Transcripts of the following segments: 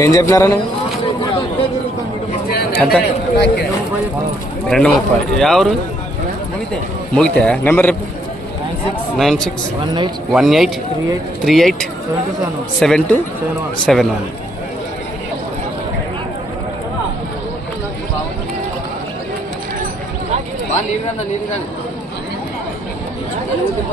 ఏం చెప్పినారని? ఎంత? రెండు ముప్పై. ఎవరు? ముగితే? నెంబర్ రేపు nine six. One eight. Three eight. Seven two. Seven one.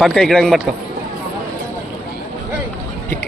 పట్టుక ఇక్కడ పట్టుకో.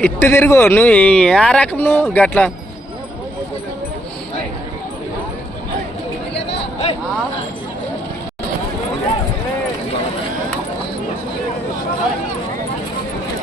ఇట్ట తిరుగు నువ్వు ఆ రకం నువ్వు గట్లా.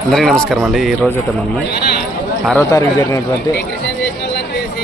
అందరికీ నమస్కారం అండి. ఈరోజు అయితే మనము ఆరో తారీఖు జరిగినటువంటి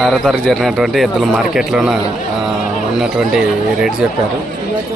ఆరో తారీఖు జరిగినటువంటి ఎద్దుల మార్కెట్లోన ఉన్నటువంటి రేటు చెప్పారు.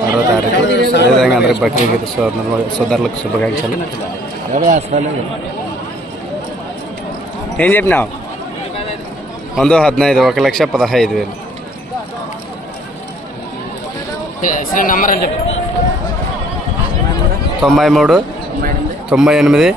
ఆరో తారీఖు. అదేవిధంగా అందరికి బక్రీద్ సోదరులకు శుభాకాంక్షలు. ఏం చెప్పినావు? వంద హద్నైదు ఒక లక్ష పదహైదు వేలు. నంబర్ అని చెప్పి. తొంభై మూడు తొంభై ఎనిమిది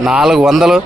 నాలుగు వందలు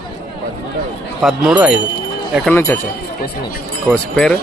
పదమూడు ఐదు. ఎక్కడి నుంచి వచ్చావు? కోసి పేరు?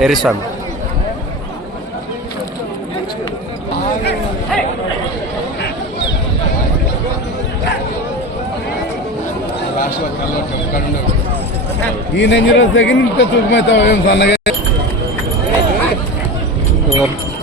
ఎరిస్వామి. ఈ నెంజర్ సెకండ్ ఇంకా చూపమవుతావు ఏం సన్నగా? Lord.